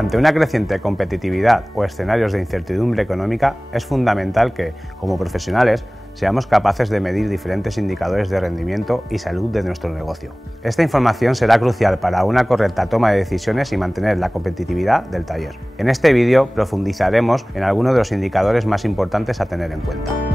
Ante una creciente competitividad o escenarios de incertidumbre económica, es fundamental que, como profesionales, seamos capaces de medir diferentes indicadores de rendimiento y salud de nuestro negocio. Esta información será crucial para una correcta toma de decisiones y mantener la competitividad del taller. En este vídeo profundizaremos en algunos de los indicadores más importantes a tener en cuenta.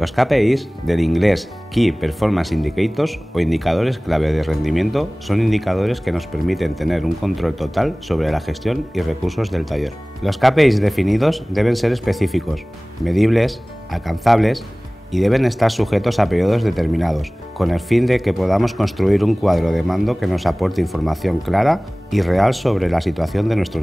Los KPIs, del inglés Key Performance Indicators o indicadores clave de rendimiento, son indicadores que nos permiten tener un control total sobre la gestión y recursos del taller. Los KPIs definidos deben ser específicos, medibles, alcanzables y deben estar sujetos a periodos determinados, con el fin de que podamos construir un cuadro de mando que nos aporte información clara y real sobre la situación de nuestro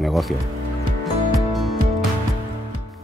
negocio.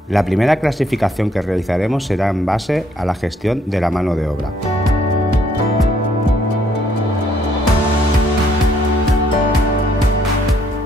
La primera clasificación que realizaremos será en base a la gestión de la mano de obra.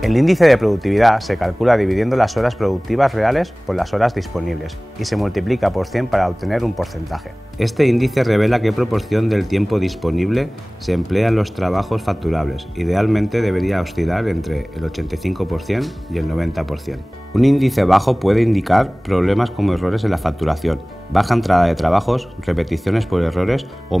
El índice de productividad se calcula dividiendo las horas productivas reales por las horas disponibles y se multiplica por 100 para obtener un porcentaje. Este índice revela qué proporción del tiempo disponible se emplea en los trabajos facturables. Idealmente debería oscilar entre el 85% y el 90%. Un índice bajo puede indicar problemas como errores en la facturación, baja entrada de trabajos, repeticiones por errores o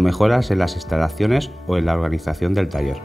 mejoras en las instalaciones o en la organización del taller.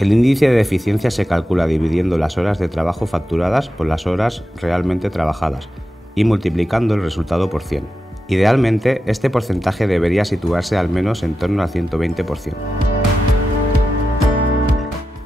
El índice de eficiencia se calcula dividiendo las horas de trabajo facturadas por las horas realmente trabajadas y multiplicando el resultado por 100. Idealmente, este porcentaje debería situarse al menos en torno al 120%.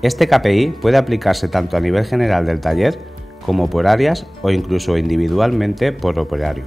Este KPI puede aplicarse tanto a nivel general del taller como por áreas o incluso individualmente por operario.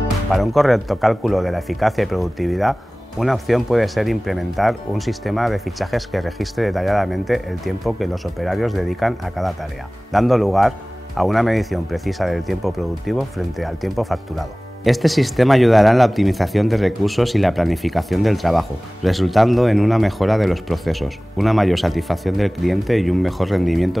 Para un correcto cálculo de la eficacia y productividad, una opción puede ser implementar un sistema de fichajes que registre detalladamente el tiempo que los operarios dedican a cada tarea, dando lugar a una medición precisa del tiempo productivo frente al tiempo facturado. Este sistema ayudará en la optimización de recursos y la planificación del trabajo, resultando en una mejora de los procesos, una mayor satisfacción del cliente y un mejor rendimiento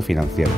financiero.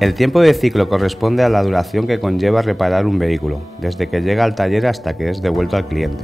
El tiempo de ciclo corresponde a la duración que conlleva reparar un vehículo, desde que llega al taller hasta que es devuelto al cliente.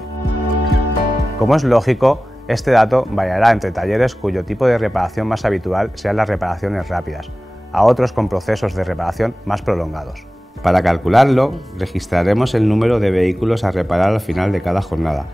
Como es lógico, este dato variará entre talleres cuyo tipo de reparación más habitual sean las reparaciones rápidas, a otros con procesos de reparación más prolongados. Para calcularlo, registraremos el número de vehículos a reparar al final de cada jornada,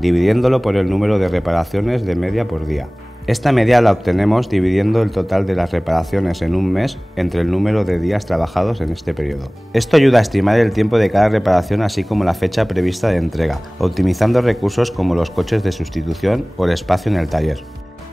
dividiéndolo por el número de reparaciones de media por día. Esta media la obtenemos dividiendo el total de las reparaciones en un mes entre el número de días trabajados en este periodo. Esto ayuda a estimar el tiempo de cada reparación así como la fecha prevista de entrega, optimizando recursos como los coches de sustitución o el espacio en el taller.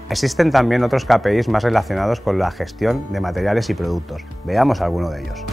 Existen también otros KPIs más relacionados con la gestión de materiales y productos. Veamos alguno de ellos.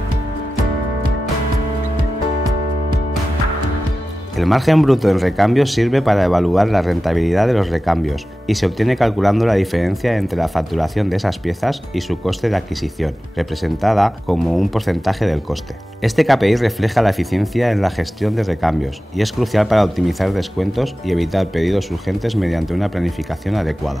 El margen bruto en recambios sirve para evaluar la rentabilidad de los recambios y se obtiene calculando la diferencia entre la facturación de esas piezas y su coste de adquisición, representada como un porcentaje del coste. Este KPI refleja la eficiencia en la gestión de recambios y es crucial para optimizar descuentos y evitar pedidos urgentes mediante una planificación adecuada.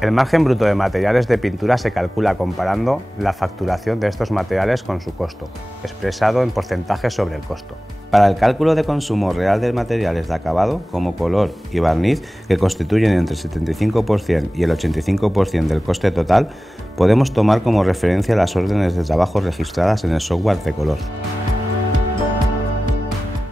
El margen bruto de materiales de pintura se calcula comparando la facturación de estos materiales con su costo, expresado en porcentajes sobre el costo. Para el cálculo de consumo real de materiales de acabado, como color y barniz, que constituyen entre el 75% y el 85% del coste total, podemos tomar como referencia las órdenes de trabajo registradas en el software de color.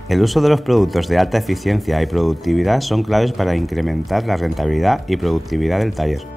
El uso de los productos de alta eficiencia y productividad son claves para incrementar la rentabilidad y productividad del taller.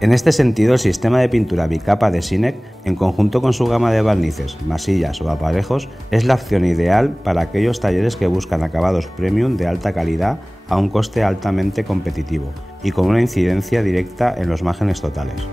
En este sentido, el sistema de pintura bicapa de Sinec, en conjunto con su gama de barnices, masillas o aparejos, es la opción ideal para aquellos talleres que buscan acabados premium de alta calidad a un coste altamente competitivo y con una incidencia directa en los márgenes totales.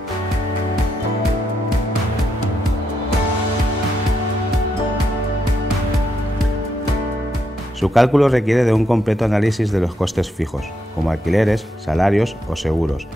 Su cálculo requiere de un completo análisis de los costes fijos, como alquileres, salarios o seguros,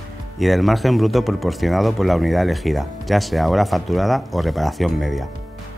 y del margen bruto proporcionado por la unidad elegida, ya sea hora facturada o reparación media.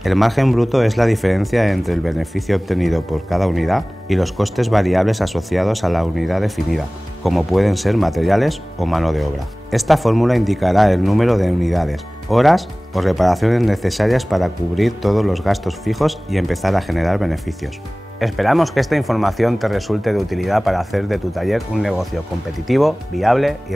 El margen bruto es la diferencia entre el beneficio obtenido por cada unidad y los costes variables asociados a la unidad definida, como pueden ser materiales o mano de obra. Esta fórmula indicará el número de unidades, horas o reparaciones necesarias para cubrir todos los gastos fijos y empezar a generar beneficios. Esperamos que esta información te resulte de utilidad para hacer de tu taller un negocio competitivo, viable y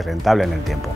rentable en el tiempo.